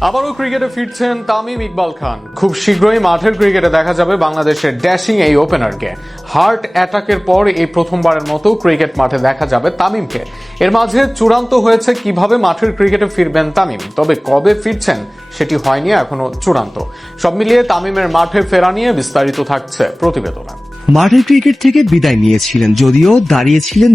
আবারও ক্রিকেটে ফিরছেন তামিম ইকবাল খান। খুব শীঘ্রই মাঠের ক্রিকেটে দেখা যাবে বাংলাদেশের ড্যাশিং এই ওপেনারকে। হার্ট অ্যাটাকের পর এই প্রথমবারের মতো ক্রিকেট মাঠে দেখা যাবে তামিমকে। এর মাঝে চূড়ান্ত হয়েছে কীভাবে মাঠের ক্রিকেটে ফিরবেন তামিম। তবে কবে ফিরছেন সেটি হয়নি এখনও চূড়ান্ত। সব মিলিয়ে তামিমের মাঠে ফেরা নিয়ে বিস্তারিত থাকছে প্রতিবেদনে। মাঠের ক্রিকেট থেকে বিদায় নিয়েছিলেন, যদিও দাঁড়িয়েছিলেন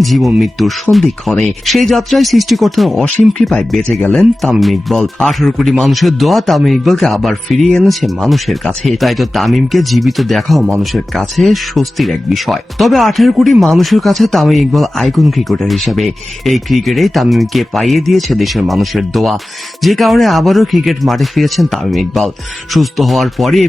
জীবন মৃত্যুর সন্ধিক্ষণে। সেই যাত্রায় সৃষ্টিকর্তার অসীম কৃপায় বেঁচে গেলেন তামিম ইকবল। আঠারো কোটি মানুষের দোয়া তামিম ইকবলকে আবার ফিরিয়ে এনেছে মানুষের কাছে। তাই তো তামিমকে জীবিত দেখাও মানুষের কাছে স্বস্তির এক বিষয়। তবে আঠারো কোটি মানুষের কাছে তামিম ইকবল আইকন ক্রিকেটার হিসেবে। এই ক্রিকেটে তামিমকে পাইয়ে দিয়েছে দেশের মানুষের দোয়া। যে কারণে আবারও ক্রিকেট মাঠে ফিরেছেন তামিম ইকবাল। সুস্থ হওয়ার পরে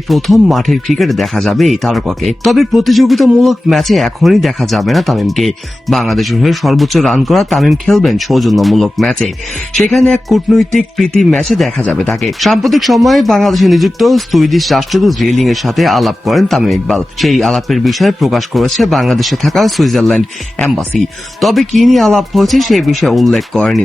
প্রথম মাঠের ক্রিকেটে দেখা যাবে এই তারকাকে। তবে প্রতিযোগিতামূলক ম্যাচে এখনই দেখা যাবে না তামিমকে। বাংলাদেশের হয়ে সর্বোচ্চ রান করা তামিম খেলবেন সৌজন্যমূলক ম্যাচে। সেখানে এক কূটনৈতিক প্রীতি ম্যাচে দেখা যাবে তাকে। সাম্প্রতিক সময়ে বাংলাদেশে নিযুক্ত সুইডিশ রাষ্ট্রদূত রিলিং এর সাথে আলাপ করেন তামিম ইকবাল। সেই আলাপের বিষয়ে প্রকাশ করেছে বাংলাদেশে থাকা সুইজারল্যান্ড এম্বাসি। তবে কি নিয়ে আলাপ হয়েছে সেই বিষয়ে উল্লেখ করেনি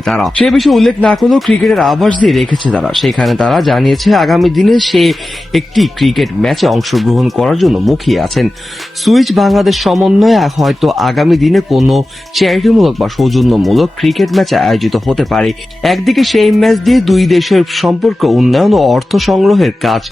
তারা। সে বিষয়ে উল্লেখ না করলেও ক্রিকেটের আভাস দিয়ে রেখেছে তারা। সেখানে তারা জানিয়েছে, আগামী দিনে সে একটি ক্রিকেট ম্যাচে অংশগ্রহণ করার জন্য মুখিয়ে আছেন। সুইচ বাংলাদেশ সমন্বয়ে হয়তো আগামী দিনে কোনো চ্যারিটিমূলক বা সৌজন্যমূলক ক্রিকেট ম্যাচ আয়োজিত হতে পারে। একদিকে সেই ম্যাচ দিয়ে দুই দেশের সম্পর্ক, উন্নয়ন ও অর্থ সংগ্রহের কাজ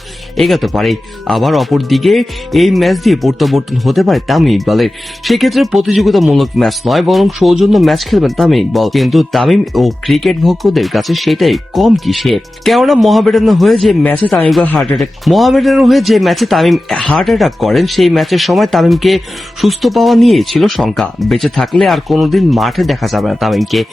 এগাতে পারে। আবার অপরদিকে এই ম্যাচ দিয়ে প্রত্যাবর্তন হতে পারে তামিম ইকবালের। সেক্ষেত্রে প্রতিযোগিতামূলক ম্যাচ নয়, বরং সৌজন্য ম্যাচ খেলবেন তামিম ইকবাল। কিন্তু তামিম ও ক্রিকেট ভক্তদের কাছে সেটাই কম কিসে কেননা মহামেডানের হয়ে যে ম্যাচে তামিম ইকবাল হার্ট অ্যাটাক মহামেডানের হয়ে যে ম্যাচে তামিম হার্ট অ্যাটাক করেন, সেই ম্যাচের সময় তামিমকে সুস্থ পাওয়া নিয়ে ছিল শঙ্কা। বেঁচে থাকলে আর কোনোদিন মাঠে দেখা যাবে না তামিমকে।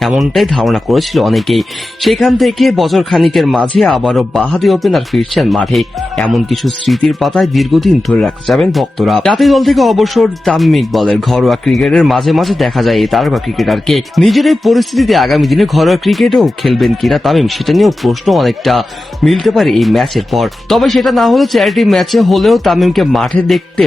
এমনটাই ধারণা করেছিল অনেকেই। সেখান থেকে বছর খানিকের মাঝে আবারও বাহাদি ওপেনার ফিরছেন মাঠে। এমন কিছু স্মৃতির পাতায় দীর্ঘদিন ধরে রাখতে যাবেন ভক্তরা। জাতীয় দল থেকে অবসর তামিম ইকবালের ঘরোয়া ক্রিকেটের মাঝে মাঝে দেখা যায় এই তারকা ক্রিকেটারকে। নিজের এই পরিস্থিতিতে আগামী দিনে ঘরোয়া ক্রিকেটেও খেলবেন কিনা তামিম, সেটা নিয়েও প্রশ্ন অনেকটা মিলতে পারে এই ম্যাচের পর। তবে সেটা না হলে চ্যারিটি ম্যাচে হলেও তামিমকে মাঠে দেখতে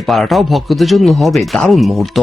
পারাটাও ভক্তদের জন্য হবে দারুণ মুহূর্ত।